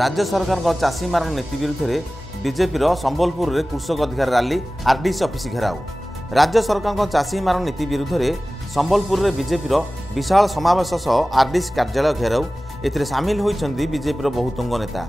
ରାଜ୍ୟ ସରକାରଙ୍କ ଚାଷୀ ମାରଣ ନୀତି ବିରୁଦ୍ଧରେ ବିଜେପିର ସମ୍ବଲପୁରରେ କୃଷକ ଅଧିକାର ରାଲି ଆର୍ଡିସି ଅଫିସ ଘେରାଉ। ରାଜ୍ୟ ସରକାରଙ୍କ ଚାଷୀ ମାରଣ ନୀତି ବିରୁଦ୍ଧରେ ସମ୍ବଲପୁରରେ ବିଜେପିର ବିଶାଳ ସମାବେଶ ସହ ଆର୍ଡିସି କାର୍ଯ୍ୟାଳୟ ଘେରାଉ। ଏଥିରେ ସାମିଲ ହୋଇଛନ୍ତି ବିଜେପିର ବହୁ ତୁଙ୍ଗ ନେତା।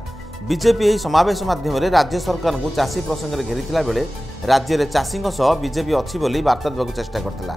ବିଜେପି ଏହି ସମାବେଶ ମାଧ୍ୟମରେ ରାଜ୍ୟ ସରକାରଙ୍କୁ ଚାଷୀ ପ୍ରସଙ୍ଗରେ ଘେରିଥିଲା ବେଳେ ରାଜ୍ୟରେ ଚାଷୀଙ୍କ ସହ ବିଜେପି ଅଛି ବୋଲି ବାର୍ତ୍ତା ଦେବାକୁ ଚେଷ୍ଟା କରିଥିଲା।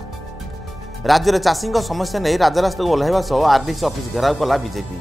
ରାଜ୍ୟରେ ଚାଷୀଙ୍କ ସମସ୍ୟା ନେଇ ରାଜରାସ୍ତାକୁ ଓହ୍ଲାଇବା ସହ ଆର୍ଡିସି ଅଫିସ ଘେରାଉ କଲା ବିଜେପି।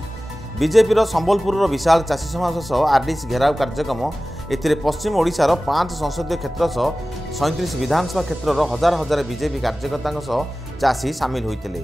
ବିଜେପିର ସମ୍ବଲପୁରର ବିଶାଳ ଚାଷୀ ସମାବେଶ ସହ ଆର୍ଡିସି ଘେରାଉ କାର୍ଯ୍ୟକ୍ରମ ଏଥିରେ ପଶ୍ଚିମ ଓଡ଼ିଶାର ପାଞ୍ଚ ସଂସଦୀୟ କ୍ଷେତ୍ର ସହ ସଇଁତିରିଶ ବିଧାନସଭା କ୍ଷେତ୍ରର ହଜାର ହଜାର ବିଜେପି କାର୍ଯ୍ୟକର୍ତ୍ତାଙ୍କ ସହ ଚାଷୀ ସାମିଲ ହୋଇଥିଲେ।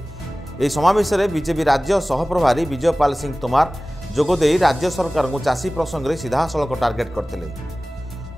ଏହି ସମାବେଶରେ ବିଜେପି ରାଜ୍ୟ ସହପ୍ରଭାରୀ ବିଜୟ ପାଲ ସିଂ ତୋମାର ଯୋଗଦେଇ ରାଜ୍ୟ ସରକାରଙ୍କୁ ଚାଷୀ ପ୍ରସଙ୍ଗରେ ସିଧାସଳଖ ଟାର୍ଗେଟ୍ କରିଥିଲେ।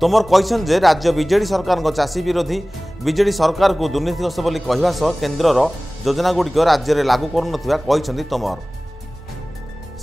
ତୋମର କହିଛନ୍ତି ଯେ ରାଜ୍ୟ ବିଜେଡି ସରକାରଙ୍କ ଚାଷୀ ବିରୋଧୀ ବିଜେଡି ସରକାରକୁ ଦୁର୍ନୀତିଗ୍ରସ୍ତ ବୋଲି କହିବା ସହ କେନ୍ଦ୍ରର ଯୋଜନାଗୁଡ଼ିକ ରାଜ୍ୟରେ ଲାଗୁ କରୁନଥିବା କହିଛନ୍ତି ତୋମର।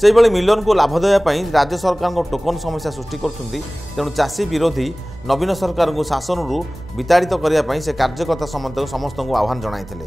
ସେହିଭଳି ମିଲନକୁ ଲାଭ ଦେବା ପାଇଁ ରାଜ୍ୟ ସରକାରଙ୍କ ଟୋକନ ସମସ୍ୟା ସୃଷ୍ଟି କରୁଛନ୍ତି। ତେଣୁ ଚାଷୀ ବିରୋଧୀ ନବୀନ ସରକାରଙ୍କୁ ଶାସନରୁ ବିତାଡ଼ିତ କରିବା ପାଇଁ ସେ କାର୍ଯ୍ୟକର୍ତ୍ତା ସମେତ ସମସ୍ତଙ୍କୁ ଆହ୍ୱାନ ଜଣାଇଥିଲେ।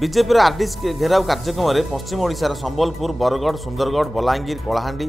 ବିଜେପିର ଆର୍ଡିସ୍ ଘେରାଉ କାର୍ଯ୍ୟକ୍ରମରେ ପଶ୍ଚିମ ଓଡ଼ିଶାର ସମ୍ବଲପୁର ବରଗଡ଼ ସୁନ୍ଦରଗଡ଼ ବଲାଙ୍ଗୀର କଳାହାଣ୍ଡି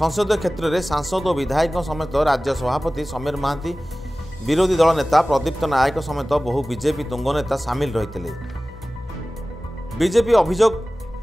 ସଂସଦୀୟ କ୍ଷେତ୍ରରେ ସାଂସଦ ଓ ବିଧାୟକଙ୍କ ସମେତ ରାଜ୍ୟ ସଭାପତି ସମୀର ମହାନ୍ତି ବିରୋଧୀ ଦଳ ନେତା ପ୍ରଦୀପ୍ତ ନାୟକ ସମେତ ବହୁ ବିଜେପି ତୁଙ୍ଗ ନେତା ସାମିଲ ରହିଥିଲେ। ବିଜେପି ଅଭିଯୋଗ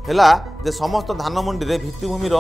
ହେଲା ଯେ ସମସ୍ତ ଧାନମଣ୍ଡିରେ ଭିତ୍ତିଭୂମିର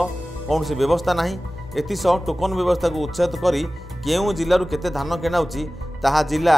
କୌଣସି ବ୍ୟବସ୍ଥା ନାହିଁ। ଏଥିସହ ଟୋକନ ବ୍ୟବସ୍ଥାକୁ ଉଚ୍ଛେଦ କରି କେଉଁ ଜିଲ୍ଲାରୁ କେତେ ଧାନ କିଣାଉଛି ତାହା ଜିଲ୍ଲା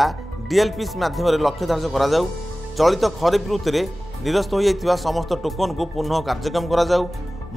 ଡିଏଲ୍ପିସ୍ ମାଧ୍ୟମରେ ଲକ୍ଷ୍ୟ ଧାର୍ଯ୍ୟ କରାଯାଉ। ଚଳିତ ଖରିଫ ଋତୁରେ ନିରସ୍ତ ହୋଇଯାଇଥିବା ସମସ୍ତ ଟୋକନକୁ ପୁନଃ କାର୍ଯ୍ୟକ୍ରମ କରାଯାଉ।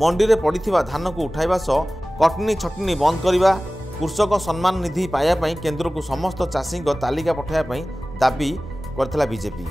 ମଣ୍ଡିରେ ପଡ଼ିଥିବା ଧାନକୁ ଉଠାଇବା ସହ କଟନୀ ଛଟନୀ ବନ୍ଦ କରିବା କୃଷକ ସମ୍ମାନ ନିଧି ପାଇବା ପାଇଁ କେନ୍ଦ୍ରକୁ ସମସ୍ତ ଚାଷୀଙ୍କ ତାଲିକା ପଠାଇବା ପାଇଁ ଦାବି କରିଥିଲା ବିଜେପି।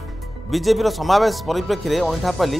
ବିଜେପିର ସମାବେଶ ପରିପ୍ରେକ୍ଷୀରେ ଅଇଁଠାପାଲି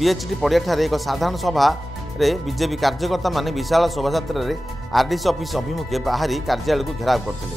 ପିଏଚ୍ଡି ପଡ଼ିଆଠାରେ ଏକ ସାଧାରଣ ସଭାରେ ବିଜେପି କାର୍ଯ୍ୟକର୍ତ୍ତାମାନେ ବିଶାଳ ଶୋଭାଯାତ୍ରାରେ ଆର୍ଡିସି ଅଫିସ ଅଭିମୁଖେ ବାହାରି କାର୍ଯ୍ୟାଳୟକୁ ଘେରାଉ କରିଥିଲେ।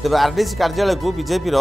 ତେବେ ଆର୍ଡିସି କାର୍ଯ୍ୟାଳୟକୁ ବିଜେପିର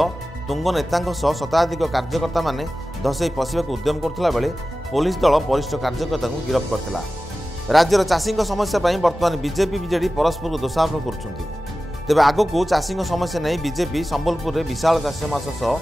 ତୁଙ୍ଗ ନେତାଙ୍କ ସହ ଶତାଧିକ କାର୍ଯ୍ୟକର୍ତ୍ତାମାନେ ଧସେଇ ପଶିବାକୁ ଉଦ୍ୟମ କରୁଥିଲା ବେଳେ ପୋଲିସ ଦଳ ବରିଷ୍ଠ କାର୍ଯ୍ୟକର୍ତ୍ତାଙ୍କୁ ଗିରଫ କରିଥିଲା। ରାଜ୍ୟର ଚାଷୀଙ୍କ ସମସ୍ୟା ପାଇଁ ବର୍ତ୍ତମାନ ବିଜେପି ବିଜେଡି ପରସ୍ପରକୁ ଦୋଷାରୋପ କରୁଛନ୍ତି। ତେବେ ଆଗକୁ ଚାଷୀଙ୍କ ସମସ୍ୟା ନେଇ ବିଜେପି ସମ୍ବଲପୁରରେ ବିଶାଳ ଚାଷୀ ସମାବେଶ ସହ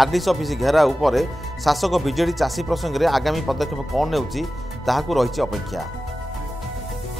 ଆର୍ଡିସି ଅଫିସ ଘେରାଉ ପରେ ଶାସକ ବିଜେଡି ଚାଷୀ ପ୍ରସଙ୍ଗରେ ଆଗାମୀ ପଦକ୍ଷେପ କ'ଣ ନେଉଛି ତାହାକୁ ରହିଛି ଅପେକ୍ଷା।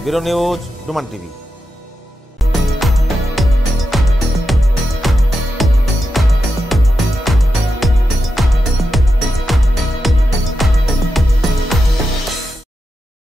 ବ୍ୟୁରୋ ନ୍ୟୁଜ୍ ଡୁମାନ୍ ଟିଭି।